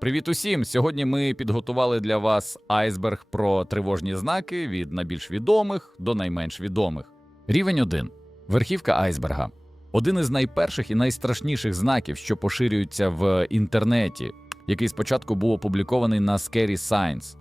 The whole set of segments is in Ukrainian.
Привіт усім! Сьогодні ми підготували для вас айсберг про тривожні знаки від найбільш відомих до найменш відомих. Рівень 1. Верхівка айсберга. Один із найперших і найстрашніших знаків, що поширюються в інтернеті, який спочатку був опублікований на Scary Science.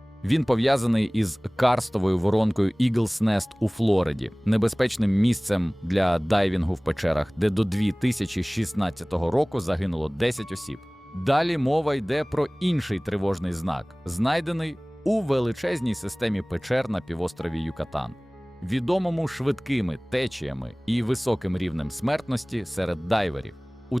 Він пов'язаний із карстовою воронкою Eagle's Nest у Флориді, небезпечним місцем для дайвінгу в печерах, де до 2016 року загинуло 10 осіб. Далі мова йде про інший тривожний знак, знайдений у величезній системі печер на півострові Юкатан, відомому швидкими течіями і високим рівнем смертності серед дайверів. У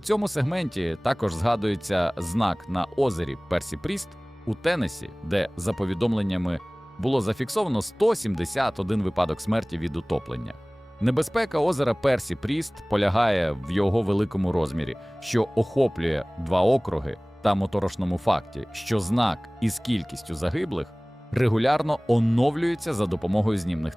цьому сегменті також згадується знак на озері Персі Пріст у Теннесі, де, за повідомленнями, було зафіксовано 171 випадок смерті від утоплення. Небезпека озера Персі Пріст полягає в його великому розмірі, що охоплює два округи та моторошному факті, що знак із кількістю загиблих регулярно оновлюється за допомогою знімних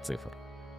цифр.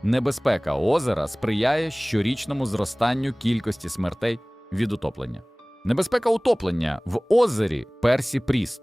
Небезпека озера сприяє щорічному зростанню кількості смертей від утоплення. Небезпека утоплення в озері Персі Пріст.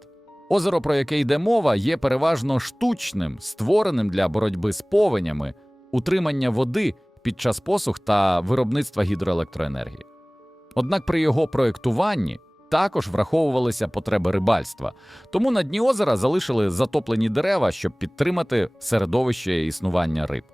Озеро, про яке йде мова, є переважно штучним, створеним для боротьби з повенями, утримання води під час посух та виробництва гідроелектроенергії. Однак при його проєктуванні також враховувалися потреби рибальства, тому на дні озера залишили затоплені дерева, щоб підтримати середовище існування риб.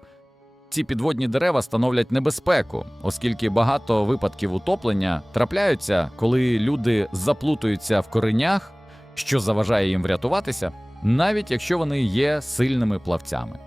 Ці підводні дерева становлять небезпеку, оскільки багато випадків утоплення трапляються, коли люди заплутуються в коренях, що заважає їм врятуватися, навіть якщо вони є сильними плавцями.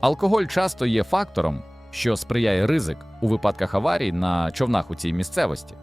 Алкоголь часто є фактором, що сприяє ризик у випадках аварій на човнах у цій місцевості.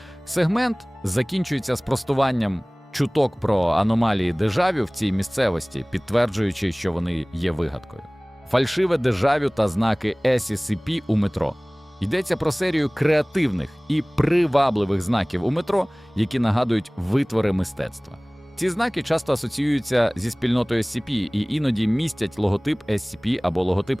Сегмент закінчується спростуванням чуток про аномалії дежавю в цій місцевості, підтверджуючи, що вони є вигадкою. Фальшиве дежавю та знаки SCP у метро. Йдеться про серію креативних і привабливих знаків у метро, які нагадують витвори мистецтва. Ці знаки часто асоціюються зі спільнотою SCP і іноді містять логотип SCP або логотип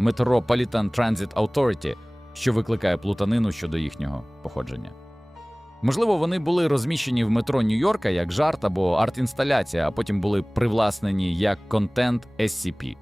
Metropolitan Transit Authority, що викликає плутанину щодо їхнього походження. Можливо, вони були розміщені в метро Нью-Йорка як жарт або арт-інсталяція, а потім були привласнені як контент SCP.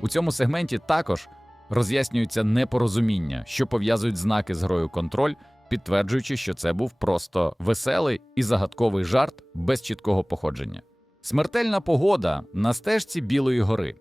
У цьому сегменті також роз'яснюються непорозуміння, що пов'язують знаки з грою контроль, підтверджуючи, що це був просто веселий і загадковий жарт без чіткого походження. Смертельна погода на стежці Білої гори.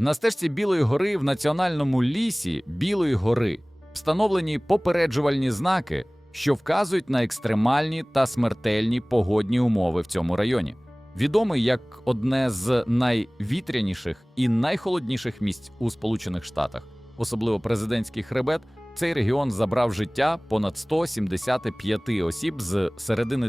На стежці Білої гори в національному лісі Білої гори встановлені попереджувальні знаки, що вказують на екстремальні та смертельні погодні умови в цьому районі. Відомий як одне з найвітряніших і найхолодніших місць у Сполучених Штатах, особливо президентський хребет, цей регіон забрав життя понад 175 осіб з середини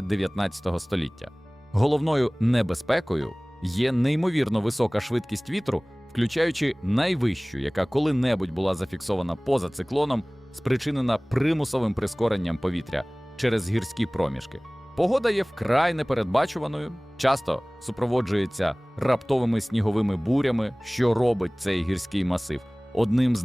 19 століття. Головною небезпекою є неймовірно висока швидкість вітру, включаючи найвищу, яка коли-небудь була зафіксована поза циклоном, спричинена примусовим прискоренням повітря через гірські проміжки. Погода є вкрай непередбачуваною, часто супроводжується раптовими сніговими бурями, що робить цей гірський масив одним з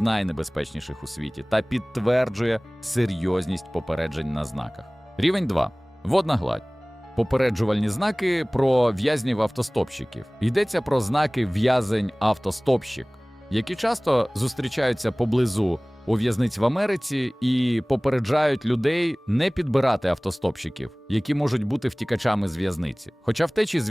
найнебезпечніших у світі та підтверджує серйозність попереджень на знаках. Рівень 2. Водна гладь. Попереджувальні знаки про в'язнів автостопщиків. Йдеться про знаки в'язень автостопщик, які часто зустрічаються поблизу у в'язниць в Америці і попереджають людей не підбирати автостопщиків, які можуть бути втікачами з в'язниці. Хоча втечі з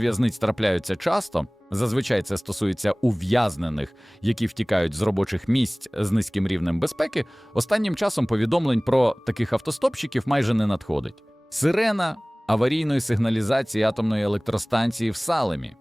в'язниць трапляються часто, зазвичай це стосується ув'язнених, які втікають з робочих місць з низьким рівнем безпеки. Останнім часом повідомлень про таких автостопщиків майже не надходить. Сирена аварійної сигналізації атомної електростанції в Салемі.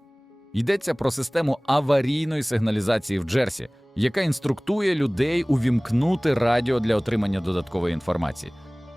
Йдеться про систему аварійної сигналізації в Джерсі, яка інструктує людей увімкнути радіо для отримання додаткової інформації.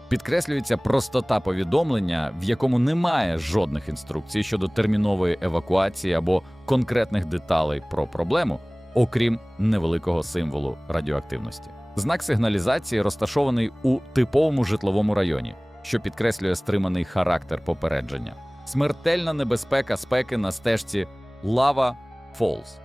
Підкреслюється простота повідомлення, в якому немає жодних інструкцій щодо термінової евакуації або конкретних деталей про проблему, окрім невеликого символу радіоактивності. Знак сигналізації розташований у типовому житловому районі, що підкреслює стриманий характер попередження. Смертельна небезпека спеки на стежці Лава Фолз.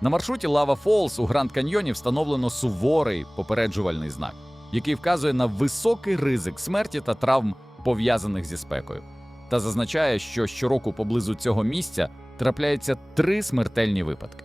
На маршруті Лава Фолз у Гранд Каньйоні встановлено суворий попереджувальний знак, який вказує на високий ризик смерті та травм, пов'язаних зі спекою. та зазначає, що щороку поблизу цього місця трапляється три смертельні випадки.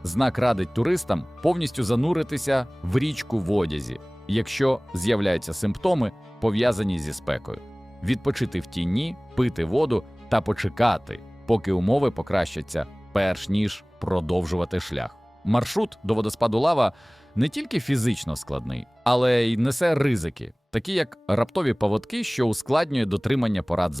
Знак радить туристам повністю зануритися в річку в одязі, якщо з'являються симптоми, пов'язані зі спекою, відпочити в тіні, пити воду та почекати, поки умови покращаться, перш ніж продовжувати шлях. Маршрут до водоспаду лава не тільки фізично складний, але й несе ризики, такі як раптові паводки, що ускладнює дотримання порад з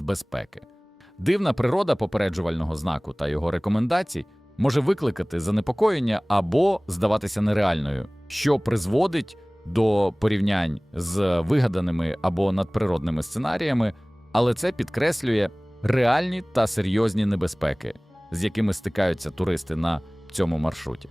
безпеки. Дивна природа попереджувального знаку та його рекомендацій може викликати занепокоєння або здаватися нереальною, що призводить до порівнянь з вигаданими або надприродними сценаріями, але це підкреслює реальні та серйозні небезпеки, з якими стикаються туристи на цьому маршруті.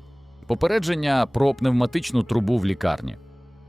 Попередження про пневматичну трубу в лікарні.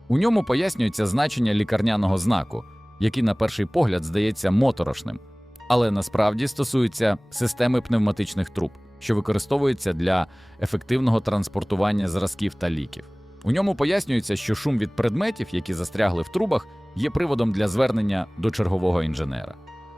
У ньому пояснюється значення лікарняного знаку, який на перший погляд здається моторошним, але насправді стосується системи пневматичних труб, що використовується для ефективного транспортування зразків та ліків. У ньому пояснюється, що шум від предметів, які застрягли в трубах, є приводом для звернення до чергового інженера.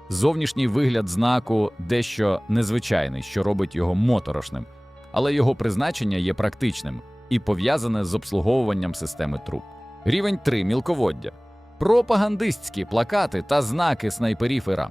Зовнішній вигляд знаку дещо незвичайний, що робить його моторошним, але його призначення є практичним і пов'язане з обслуговуванням системи труб. Рівень 3. мілководдя, пропагандистські плакати та знаки снайперів Іра.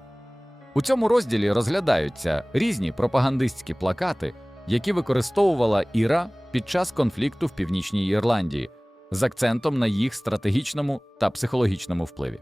У цьому розділі розглядаються різні пропагандистські плакати, які використовувала Іра під час конфлікту в Північній Ірландії, з акцентом на їх стратегічному та психологічному впливі.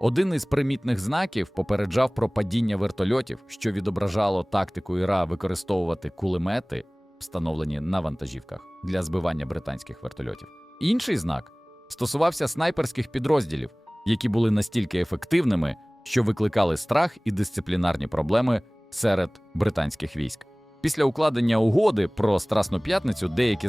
Один із примітних знаків попереджав про падіння вертольотів, що відображало тактику Іра використовувати кулемети, встановлені на вантажівках для збивання британських вертольотів. Інший знак стосувався снайперських підрозділів, які були настільки ефективними, що викликали страх і дисциплінарні проблеми серед британських військ. Після укладення угоди про Страсну п'ятницю деякі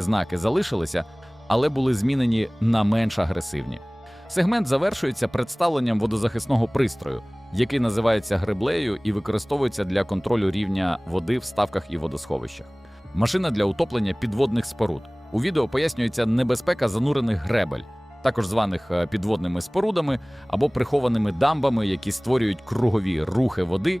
знаки залишилися, але були змінені на менш агресивні. Сегмент завершується представленням водозахисного пристрою, який називається греблею і використовується для контролю рівня води в ставках і водосховищах. Машина для утоплення підводних споруд. У відео пояснюється небезпека занурених гребель, також званих е, підводними спорудами або прихованими дамбами, які створюють кругові рухи води,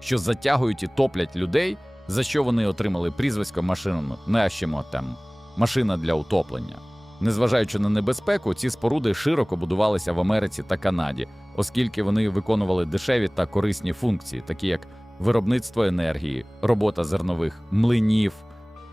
що затягують і топлять людей, за що вони отримали прізвисько машину там машина для утоплення. Незважаючи на небезпеку, ці споруди широко будувалися в Америці та Канаді, оскільки вони виконували дешеві та корисні функції, такі як виробництво енергії, робота зернових млинів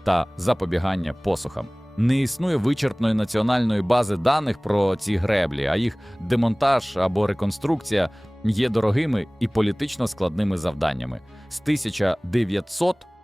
та запобігання посухам. Не існує вичерпної національної бази даних про ці греблі, а їх демонтаж або реконструкція є дорогими і політично складними завданнями. З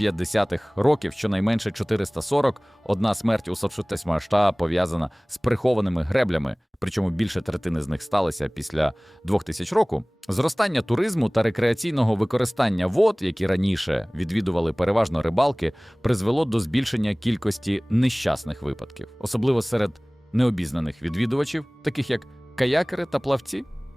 1950-х років щонайменше 440 одна смерть у Соцшутесмашта пов'язана з прихованими греблями, причому більше третини з них сталося після 2000 року. Зростання туризму та рекреаційного використання вод, які раніше відвідували переважно рибалки, призвело до збільшення кількості нещасних випадків, особливо серед необізнаних відвідувачів, таких як каякери та плавці.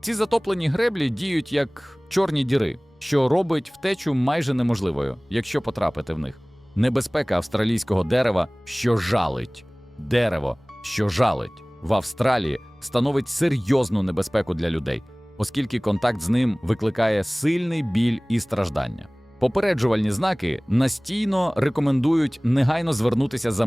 Ці затоплені греблі діють як чорні діри, що робить втечу майже неможливою, якщо потрапити в них. Небезпека австралійського дерева, що жалить. Дерево, що жалить в Австралії, становить серйозну небезпеку для людей, оскільки контакт з ним викликає сильний біль і страждання. Попереджувальні знаки настійно рекомендують негайно звернутися за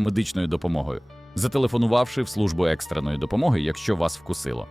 медичною допомогою, зателефонувавши в службу екстреної допомоги, якщо вас вкусило.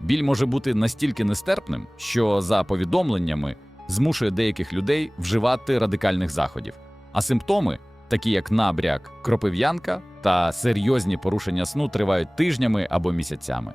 Біль може бути настільки нестерпним, що за повідомленнями змушує деяких людей вживати радикальних заходів, а симптоми, такі як набряк, кропив'янка та серйозні порушення сну, тривають тижнями або місяцями.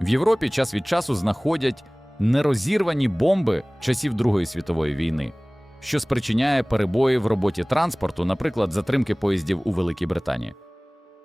В Європі час від часу знаходять нерозірвані бомби часів Другої світової війни, що спричиняє перебої в роботі транспорту, наприклад, затримки поїздів у Великій Британії.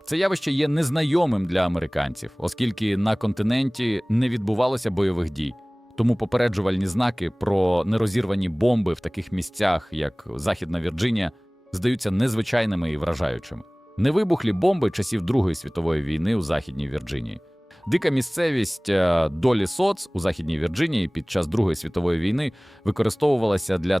Це явище є незнайомим для американців, оскільки на континенті не відбувалося бойових дій. Тому попереджувальні знаки про нерозірвані бомби в таких місцях, як Західна Вірджинія, здаються незвичайними і вражаючими. Невибухлі бомби часів Другої світової війни у Західній Вірджинії. Дика місцевість е, долі соц у Західній Вірджинії під час Другої світової війни використовувалася для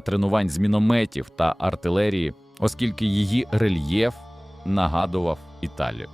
тренувань з мінометів та артилерії, оскільки її рельєф нагадував Італію.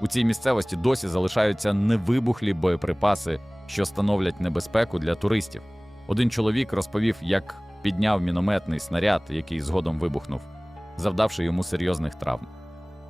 У цій місцевості досі залишаються невибухлі боєприпаси, що становлять небезпеку для туристів. Один чоловік розповів, як підняв мінометний снаряд, який згодом вибухнув, завдавши йому серйозних травм.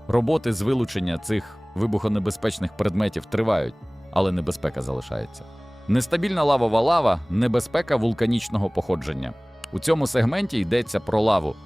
Роботи з вилучення цих вибухонебезпечних предметів тривають, але небезпека залишається. Нестабільна лавова лава небезпека вулканічного походження. У цьому сегменті йдеться про лаву.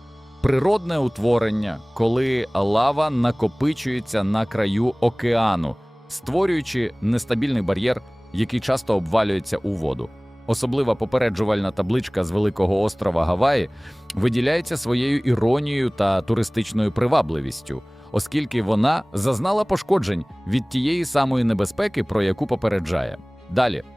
Природне утворення, коли лава накопичується на краю океану, створюючи нестабільний бар'єр, який часто обвалюється у воду. Особлива попереджувальна табличка з великого острова Гаваї виділяється своєю іронією та туристичною привабливістю, оскільки вона зазнала пошкоджень від тієї самої небезпеки, про яку попереджає. Далі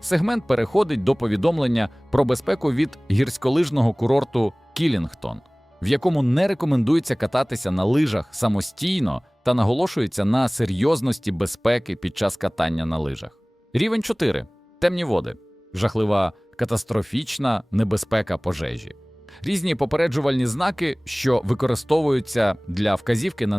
сегмент переходить до повідомлення про безпеку від гірськолижного курорту Кілінгтон, в якому не рекомендується кататися на лижах самостійно та наголошується на серйозності безпеки під час катання на лижах. Рівень 4. темні води, жахлива катастрофічна небезпека пожежі. Різні попереджувальні знаки, що використовуються для вказівки на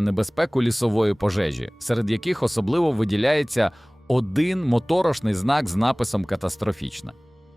небезпеку лісової пожежі, серед яких особливо виділяється один моторошний знак з написом катастрофічна.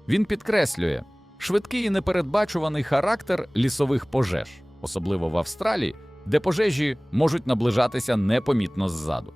Він підкреслює швидкий і непередбачуваний характер лісових пожеж, особливо в Австралії, де пожежі можуть наближатися непомітно ззаду.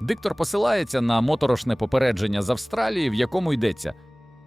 Диктор посилається на моторошне попередження з Австралії, в якому йдеться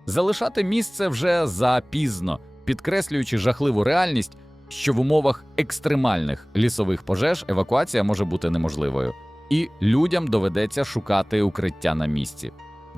залишати місце вже запізно, підкреслюючи жахливу реальність, що в умовах екстремальних лісових пожеж евакуація може бути неможливою, і людям доведеться шукати укриття на місці.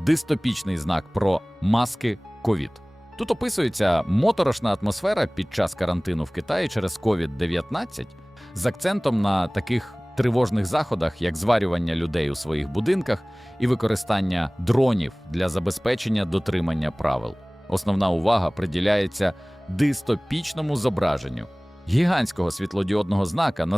Дистопічний знак про маски ковід. Тут описується моторошна атмосфера під час карантину в Китаї через COVID-19 з акцентом на таких тривожних заходах, як зварювання людей у своїх будинках і використання дронів для забезпечення дотримання правил. Основна увага приділяється дистопічному зображенню гігантського світлодіодного знака на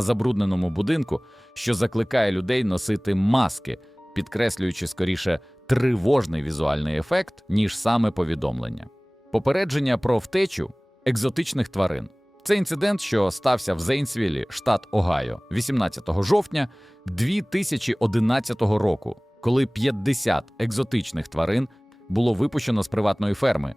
забрудненому будинку, що закликає людей носити маски, підкреслюючи скоріше тривожний візуальний ефект, ніж саме повідомлення. Попередження про втечу екзотичних тварин. Це інцидент, що стався в Зейнсвілі, штат Огайо, 18 жовтня 2011 року, коли 50 екзотичних тварин було випущено з приватної ферми,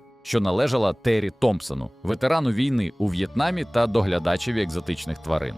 що належала Террі Томпсону, ветерану війни у В'єтнамі та доглядачеві екзотичних тварин.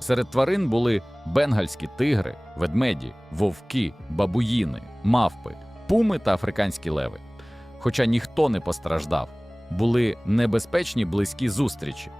Серед тварин були бенгальські тигри, ведмеді, вовки, бабуїни, мавпи, пуми та африканські леви. Хоча ніхто не постраждав, були небезпечні близькі зустрічі.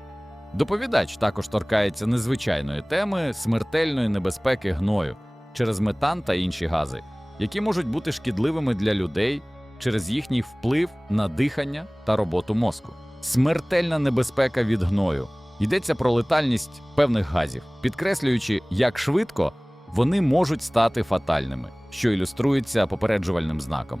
Доповідач також торкається незвичайної теми смертельної небезпеки гною через метан та інші гази, які можуть бути шкідливими для людей через їхній вплив на дихання та роботу мозку. Смертельна небезпека від гною йдеться про летальність певних газів, підкреслюючи, як швидко вони можуть стати фатальними, що ілюструється попереджувальним знаком.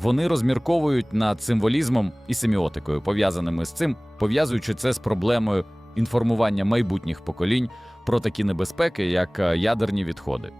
Вони розмірковують над символізмом і семіотикою, пов'язаними з цим, пов'язуючи це з проблемою інформування майбутніх поколінь про такі небезпеки, як е, ядерні відходи.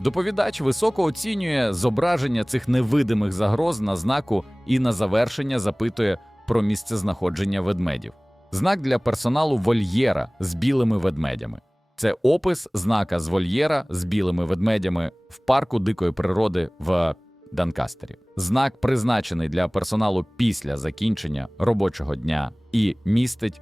Доповідач високо оцінює зображення цих невидимих загроз на знаку і на завершення запитує про місце знаходження ведмедів. Знак для персоналу вольєра з білими ведмедями. Це опис знака з вольєра з білими ведмедями в парку дикої природи в Данкастері. Знак призначений для персоналу після закінчення робочого дня і містить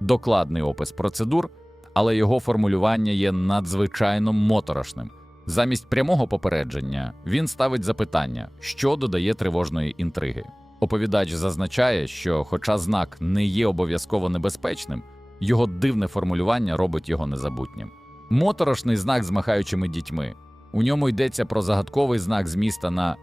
докладний опис процедур, але його формулювання є надзвичайно моторошним. Замість прямого попередження він ставить запитання, що додає тривожної інтриги. Оповідач зазначає, що, хоча знак не є обов'язково небезпечним, його дивне формулювання робить його незабутнім. Моторошний знак з махаючими дітьми. У ньому йдеться про загадковий знак з міста на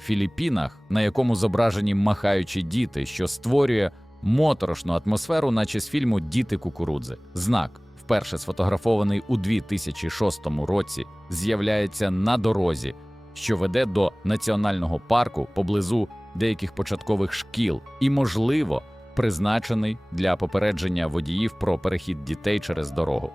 Філіппінах, на якому зображені махаючі діти, що створює моторошну атмосферу, наче з фільму Діти кукурудзи. Знак, вперше сфотографований у 2006 році, з'являється на дорозі, що веде до національного парку поблизу деяких початкових шкіл, і, можливо, призначений для попередження водіїв про перехід дітей через дорогу.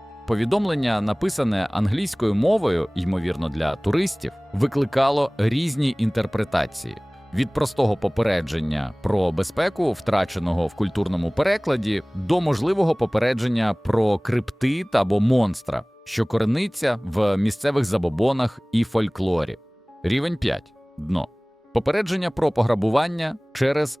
Повідомлення, написане англійською мовою, ймовірно, для туристів, викликало різні інтерпретації від простого попередження про безпеку, втраченого в культурному перекладі, до можливого попередження про криптит або монстра, що корениться в місцевих забобонах і фольклорі. Рівень 5. Дно. Попередження про пограбування через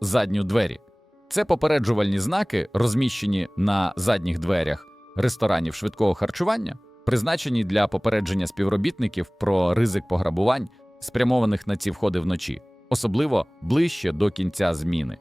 задню двері. Це попереджувальні знаки, розміщені на задніх дверях ресторанів швидкого харчування, призначені для попередження співробітників про ризик пограбувань, спрямованих на ці входи вночі, особливо ближче до кінця зміни.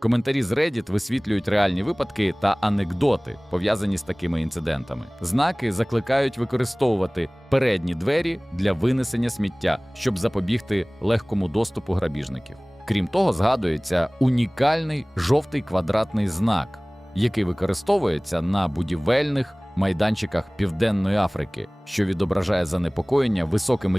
Коментарі з Reddit висвітлюють реальні випадки та анекдоти, пов'язані з такими інцидентами. Знаки закликають використовувати передні двері для винесення сміття, щоб запобігти легкому доступу грабіжників. Крім того, згадується унікальний жовтий квадратний знак, який використовується на будівельних майданчиках Південної Африки, що відображає занепокоєння високим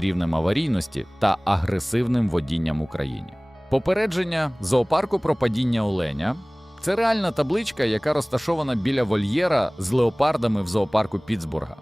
рівнем аварійності та агресивним водінням Україні. Попередження зоопарку про падіння оленя це реальна табличка, яка розташована біля вольєра з леопардами в зоопарку Пітсбурга.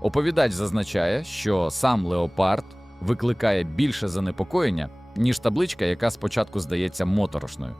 Оповідач зазначає, що сам леопард викликає більше занепокоєння, ніж табличка, яка спочатку здається моторошною.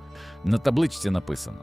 На табличці написано: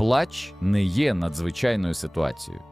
Плач не є надзвичайною ситуацією.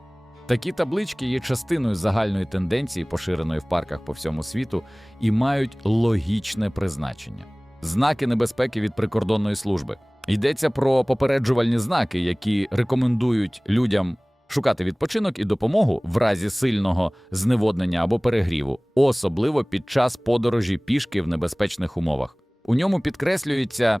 Такі таблички є частиною загальної тенденції, поширеної в парках по всьому світу, і мають логічне призначення. Знаки небезпеки від прикордонної служби. Йдеться про попереджувальні знаки, які рекомендують людям шукати відпочинок і допомогу в разі сильного зневоднення або перегріву, особливо під час подорожі пішки в небезпечних умовах. У ньому підкреслюється,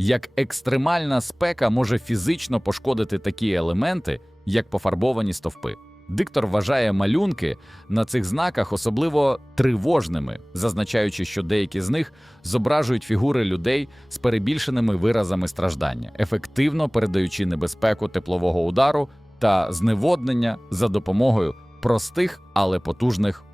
як екстремальна спека може фізично пошкодити такі елементи, як пофарбовані стовпи. Диктор вважає малюнки на цих знаках особливо тривожними, зазначаючи, що деякі з них зображують фігури людей з перебільшеними виразами страждання, ефективно передаючи небезпеку теплового удару та зневоднення за допомогою простих, але потужних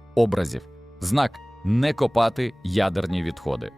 образів. Знак не копати ядерні відходи.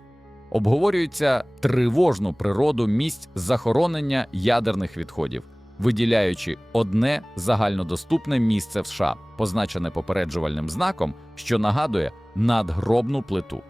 Обговорюється тривожну природу місць захоронення ядерних відходів виділяючи одне загальнодоступне місце в США, позначене попереджувальним знаком, що нагадує надгробну плиту.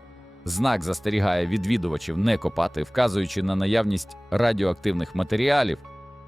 Знак застерігає відвідувачів не копати, вказуючи на наявність радіоактивних матеріалів,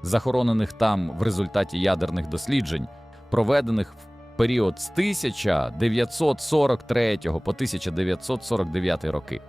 захоронених там в результаті ядерних досліджень, проведених в період з 1943 по 1949 роки.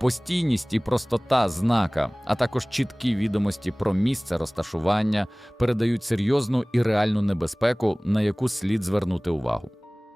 Постійність і простота знака, а також чіткі відомості про місце розташування передають серйозну і реальну небезпеку, на яку слід звернути увагу.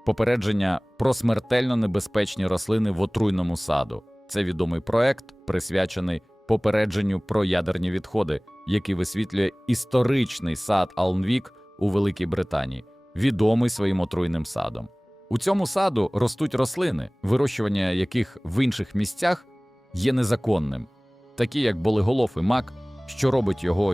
Попередження про смертельно небезпечні рослини в отруйному саду це відомий проект, присвячений попередженню про ядерні відходи, який висвітлює історичний сад Алнвік у Великій Британії, відомий своїм отруйним садом. У цьому саду ростуть рослини, вирощування яких в інших місцях є незаконним, такі як болиголов і мак, що робить його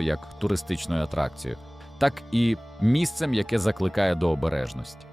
як туристичною атракцією, так і місцем, яке закликає до обережності.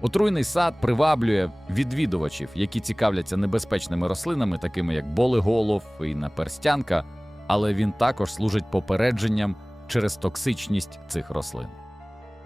Отруйний сад приваблює відвідувачів, які цікавляться небезпечними рослинами, такими як болиголов і наперстянка, але він також служить попередженням через токсичність цих рослин.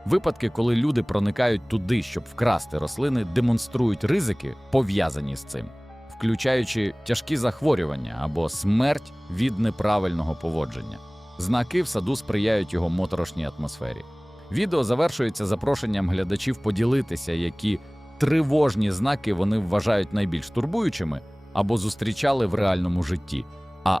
Випадки, коли люди проникають туди, щоб вкрасти рослини, демонструють ризики, пов'язані з цим включаючи тяжкі захворювання або смерть від неправильного поводження. Знаки в саду сприяють його моторошній атмосфері. Відео завершується запрошенням глядачів поділитися, які тривожні знаки вони вважають найбільш турбуючими або зустрічали в реальному житті. А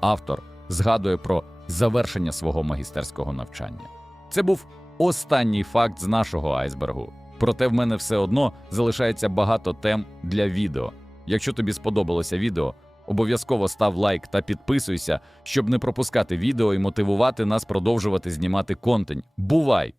автор згадує про завершення свого магістерського навчання. Це був останній факт з нашого айсбергу. Проте в мене все одно залишається багато тем для відео. Якщо тобі сподобалося відео, обов'язково став лайк та підписуйся, щоб не пропускати відео і мотивувати нас продовжувати знімати контент. Бувай!